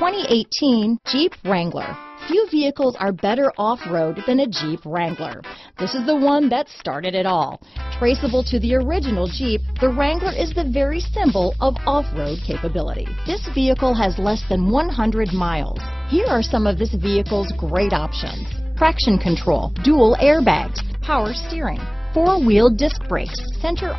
2018 Jeep Wrangler. Few vehicles are better off-road than a Jeep Wrangler. This is the one that started it all. Traceable to the original Jeep, the Wrangler is the very symbol of off-road capability. This vehicle has less than 100 miles. Here are some of this vehicle's great options. Traction control, dual airbags, power steering, four-wheel disc brakes, center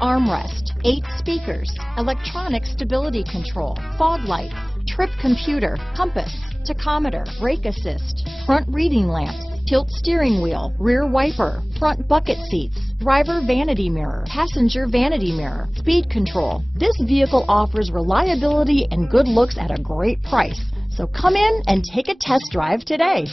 armrest, eight speakers, electronic stability control, fog lights, trip computer, compass, tachometer, brake assist, front reading lamps, tilt steering wheel, rear wiper, front bucket seats, driver vanity mirror, passenger vanity mirror, speed control. This vehicle offers reliability and good looks at a great price. So come in and take a test drive today.